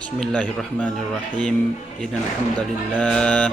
بسم الله الرحمن الرحيم إن الحمد لله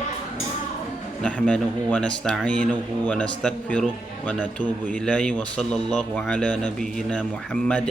نحمده ونستعينه ونستغفره ونتوب إليه وصلى الله على نبينا محمد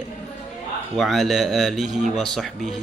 وعلى آله وصحبه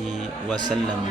وسلم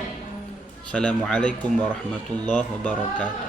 السلام عليكم ورحمة الله وبركاته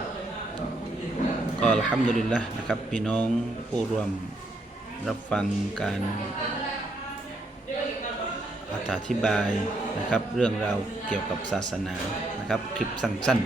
ก็อัลฮัมดุลิลละนะครับพี่น้องผู้ร่วมรับฟังการ อธิบายนะครับ เรื่องราวเกี่ยวกับศาสนานะครับ คลิปสั้น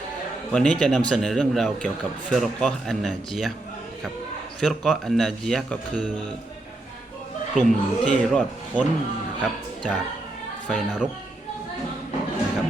ๆ วันนี้จะนำเสนอเรื่องราวเกี่ยวกับฟิรกออันนาจียครับฟิรกออันนาจียก็คือกลุ่มที่รอดพ้นนะครับจากไฟนรกนะครับ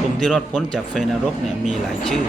กลุ่มที่รอดพ้นจากไฟนรกเนี่ยมีหลายชื่อ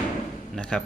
นะครับ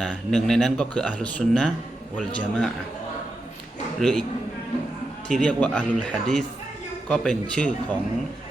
นะหนึ่งในนั้นก็คืออัลลุสุนนะวัลจามะอะห์หรืออีกที่เรียกว่าอัลลุลฮะดีษ ก็เป็นชื่อของ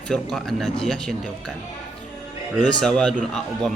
ฟิรกะอันนาจียะเช่นเดียวกัน หรือสวาดุลอาบัม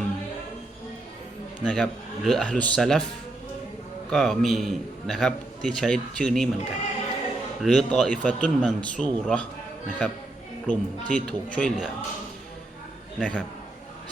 นะครับหรืออัลลุสซาลฟก็มีนะครับที่ใช้ชื่อนี้เหมือนกัน หรือตออิฟตุนมันซูราะห์นะครับกลุ่มที่ถูกช่วยเหลือนะครับ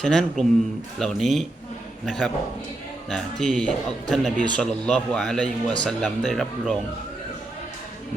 ฉะนั้นกลุ่มเหล่านี้นะครับนะที่ท่านนบีสุลต่านละฮ์อะลัยฮิวะสัลลัมได้รับรอง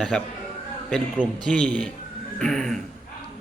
นะครับเป็นกลุ่มที่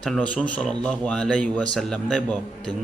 ท่านรอซูลสุลต่านละฮ์อะลัยวะสัลลัมได้บอกถึง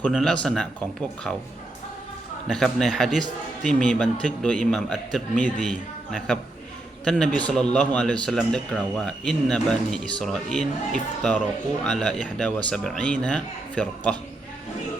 คุณลักษณะของพวกเขานะครับในฮะดิษที่มีบันทึกโดยอิหม่ามอัตติรมีดีนะครับท่านนบีสุลต่านละฮ์อะลัยฮิวะสัลลัมได้กล่าวว่าอินนบานีอิสราเอลอิฟตารักูอัลาอิฮดาวะซับอีนะฟิรกะ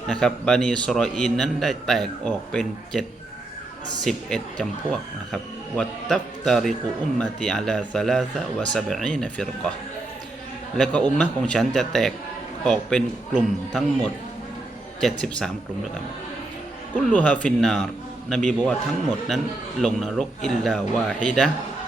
นะครับบานีอิสราอลนั้นได้แตกออกเป็นเจ็ดสิบเอ็ดจำพวกนะครับวัตตับตาริกุอุมมะติอัลาซาลาซะวะซับอีนะฟิรกะ และก็อุมมะของฉันจะแตกออกเป็นกลุ่มทั้งหมด 73 กลุ่มด้วยกันกุลลูฮาฟินนารนบีบอกว่าทั้งหมดนั้นลงนรกอิลลาวาฮิดะ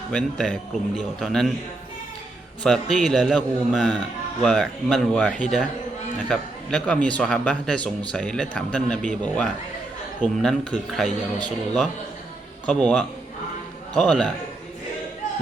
เว้นแต่กลุ่มเดียวเท่านั้นฟากีละละหูมาวามันวาฮิดะนะครับแล้วก็มีซอฮาบะได้สงสัยและถามท่านนบีบอกว่ากลุ่มนั้นคือใครยารอสูลุลลอฮ์เขาบอกว่าก็ละ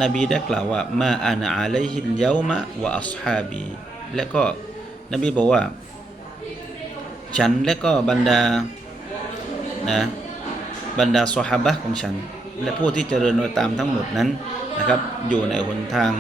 นบีได้กล่าวว่ามาอานะอะลัยฮิลเยามะวะอัศฮาบี และก็นบีบอกว่า ฉันและก็บรรดานะบรรดาสหบะของฉัน และผู้ที่เจริญโดยตามทั้งหมดนั้นนะครับ อยู่ในหนทาง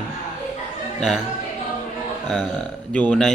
นะออยู่ใน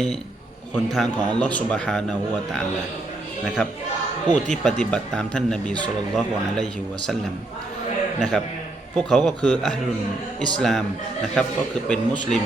หนทางของอัลอสุบฮานาหูวตาลานะครับ ผู้ที่ปฏิบัติตามท่านนบีสุลต่านละฮ์อะลัยฮิวะสัลลัมนะครับ พวกเขาก็คืออัลลุนอิสลามนะครับ ก็คือเป็นมุสลิม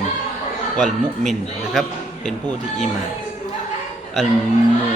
วัลมุมินนะครับ เป็นผู้ที่อีหมานอัลมุ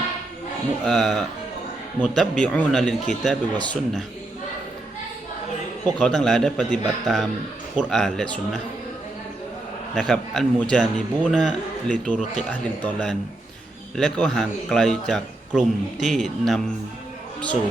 มุตับบิอูนลิลกิตาบิวัสุนนะพวกเขาทั้งหลายได้ปฏิบัติตามคุรอานและสุนนะนะครับอัลมุจานิบูนะลิตุรุกิอัลลินตอลานและก็ห่างไกลจากกลุ่มที่นำสู่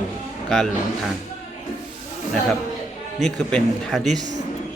การหลงทางนะครับ นี่คือเป็นฮะดิษ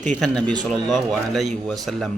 ที่ท่านนบีสุลต่านละฮ์อะลัยฮิวะสัลลัม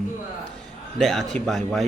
ได้อธิบายไว้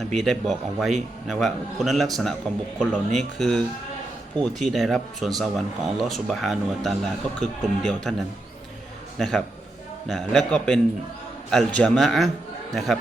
นบีได้บอกเอาไว้นะว่าคุณลักษณะของบุคคลเหล่านี้คือผู้ที่ได้รับส่วนสวรรค์ของอัลลอฮฺสุบฮานุวะตาลา ก็คือกลุ่มเดียวเท่านั้นนะครับนะและก็เป็นอัลจามะนะครับ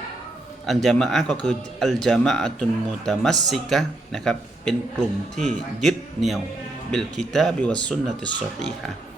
อัลจามะก็คืออัลจามะอะตุนมุตามัสซิกะนะครับเป็นกลุ่มที่ยึดเหนี่ยวบิลกิตาบิวัสุนนะติสซอฮีฮะ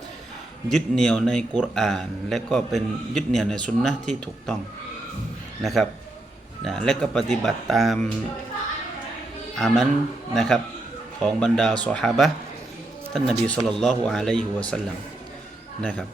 ยึดเหนี่ยวในกุรอาน และก็เป็นยึดเหนี่ยวในสุนนะที่ถูกต้องนะครับนะและก็ปฏิบัติตามอามันนะครับของบรรดาสหาบะท่านนบีสุลต่านละฮ์อะลัยฮิวะสัลลัมนะครับ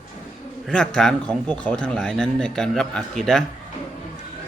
รากฐานของพวกเขาทั้งหลายนั้นในการรับอากีดะ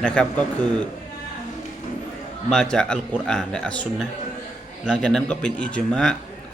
นะครับก็คือมาจากอัลกุรอานและอัสซุนนะหลังจากนั้นก็เป็นอิจมะ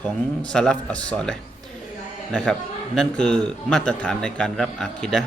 ของซาลฟอัสซอลห์ นะครับ นั่นคือมาตรฐานในการรับอากีดะ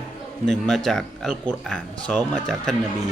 หนึ่งมาจากอัลกุรอานสองมาจากท่านนบี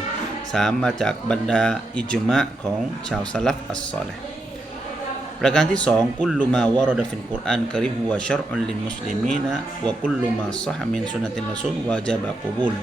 สามมาจากบรรดาอิจมะของชาวซาลฟอัสซอลห์ประการที่สองกุลลุมาวารดฟิลกุรอานกริบวชรอุลลิลมุสลิมีนะวะกุลลุมาซะฮมินสุนตินรสูลวาจาบะกบุล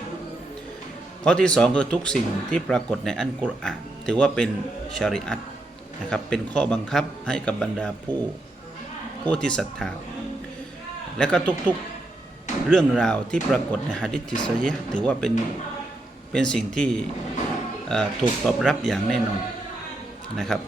ข้อที่สองคือทุกสิ่งที่ปรากฏในอันกุรอานถือว่าเป็นชริอัตนะครับเป็นข้อบังคับให้กับบรรดาผู้ผู้ที่ศรัทธา และก็ทุกๆเรื่องราวที่ปรากฏในฮะดิษทิสยะถือว่าเป็นเป็นสิ่งที่ถูกตอบรับอย่างแน่นอนนะครับ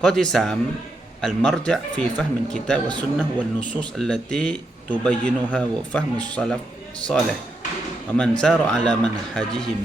ข้อที่ 3 อัลมารจะฟีฟะมินกิตาบวสุนนะวัลนุซุสอัลลตีตุบยินุฮาวฟะมุสลัฟซาลห์วมันซารอัลามันฮะจิฮิม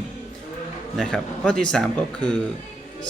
นะครับ ข้อที่ 3 ก็คือ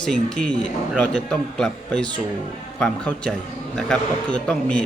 สิ่งที่เราจะต้องกลับไปสู่ความเข้าใจนะครับ ก็คือต้องมี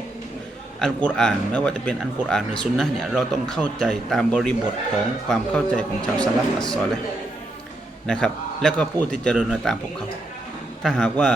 อัลกุรอานไม่ว่าจะเป็นอัลกุรอานหรือซุนนะเนี่ยเราต้องเข้าใจตามบริบทของความเข้าใจของชาวสลับอัสซอลห์นะครับ แล้วก็ผู้ที่เจริญมาตามพวกเขา ถ้าหากว่า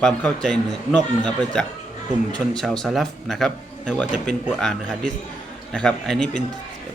ความเข้าใจเหนือนอกเหนือไปจากกลุ่มชนชาวสลับนะครับไม่ว่าจะเป็นกุรอานหรือฮะดิษนะครับอันนี้เป็น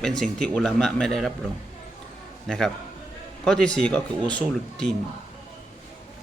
เป็นสิ่งที่อุลามะไม่ได้รับรองนะครับข้อที่ 4 ก็คืออุซูลุดดีน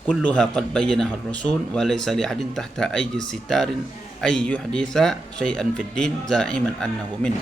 คุลลุฮะกัดบยนะฮัรรอซูลวะลัยซะลิฮัดินตะฮตะอัยจิสิตาริน อัยยุฮดิซะชัยอันฟิดดีนซาอิมันอันนะฮุมิน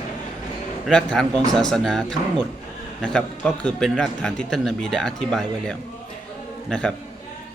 รากฐานของศาสนาทั้งหมดนะครับก็คือเป็นรากฐานที่ท่านนบีได้อธิบายไว้แล้วนะครับ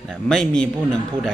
นะไม่มีผู้หนึ่งผู้ใด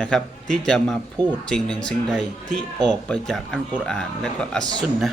นะครับที่จะมาพูดสิ่งหนึ่งสิ่งใดที่ออกไปจากอัลกุรอานและก็อัสซุนนะ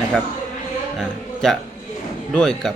นะครับนะจะด้วยกับ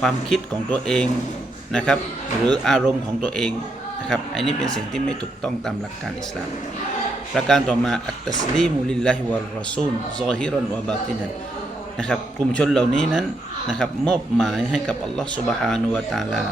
ความคิดของตัวเองนะครับหรืออารมณ์ของตัวเอง นะครับอันนี้เป็นสิ่งที่ไม่ถูกต้องตามหลักการอิสลาม ประการต่อมาอัตตัสลีมุลิลลาฮิวะรอซูลซอฮิรอนวะบาตินันนะครับกลุ่มชนเหล่านี้นั้นนะครับมอบหมายให้กับอัลลอฮ์สุบฮานุวะตาลา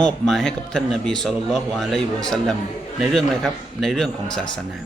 มอบหมายให้กับท่านนบีสุลต่านละฮ์อะลัยวะสัลลัมในเรื่องอะไรครับในเรื่องของศาสนา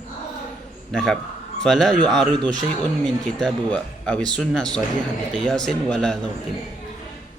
นะครับฟะลายูอาริดูชัยอุนมินกิตาบุวะอวิสุนนะซอฮีฮันกิยาซินวะลาโลกิน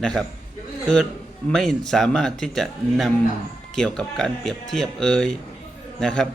นะครับคือไม่สามารถที่จะนำ กี่ยวกับการเปรียบเทียบเอ่ยนะครับ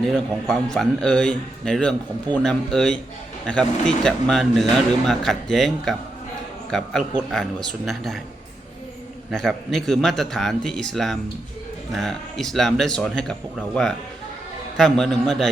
ในเรื่องของความฝันเอ่ยในเรื่องของผู้นำเอ่ยนะครับที่จะมาเหนือหรือมาขัดแย้งกับกับอัลกุรอานวะซุนนะได้นะครับนี่คือมาตรฐานที่อิสลามนะอิสลามได้สอนให้กับพวกเราว่า ถ้าเมื่อหนึ่งเมื่อใด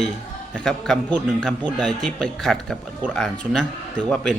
นะครับคำพูดหนึ่งคำพูดใดที่ไปขัดกับอัลกุรอานซุนนะถือว่าเป็น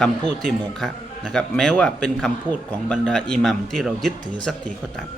คำพูดที่โมฆะนะครับแม้ว่าเป็นคำพูดของบรรดาอิหมัมที่เรายึดถือสักทีก็ตาม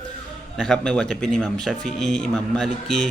นะครับไม่ว่าจะเป็นอิหมัมชาฟีอีอิหมัมมาลิกี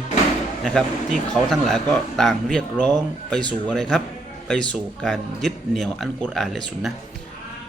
นะครับที่เขาทั้งหลายก็ต่างเรียกร้องไปสู่อะไรครับ ไปสู่การยึดเหนี่ยวอัลกุรอานและสุนนะ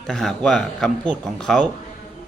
ถ้าหากว่าคำพูดของเขา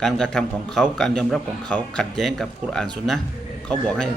การกระทำของเขาการยอมรับของเขาขัดแย้งกับกุรอานสุนนะเขาบอกให้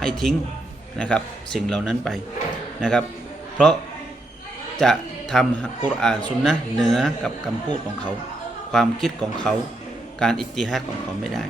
ให้ทิ้งนะครับสิ่งเหล่านั้นไปนะครับ เพราะจะทำกุรอานสุนนะเหนือกับคำพูดของเขา ความคิดของเขา การอิจติฮัดของเขาไม่ได้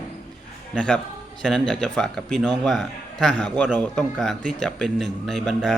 นะครับ ฉะนั้นอยากจะฝากกับพี่น้องว่า ถ้าหากว่าเราต้องการที่จะเป็นหนึ่งในบรรดา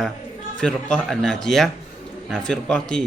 ฟิรกออันนาจีย์นะฟิรกอที่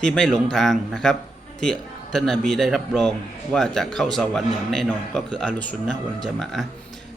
ที่ไม่หลงทางนะครับ ที่ท่านนาบีได้รับรองว่าจะเข้าสวรรค์อย่างแน่นอน ก็คืออัลลุสุนนะวัลจามะอะ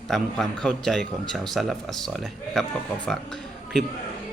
ตามความเข้าใจของชาวซาลฟอัสซอเลห์ครับก็ขอฝากคลิป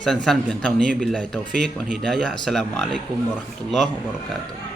สั้นๆเพียงเท่านี้บิลลาฮิตอฟิกวันฮิดายะอัสสลามุอะลัยกุมวะราะห์มะตุลลอฮ์วะบะเราะกาตุฮ์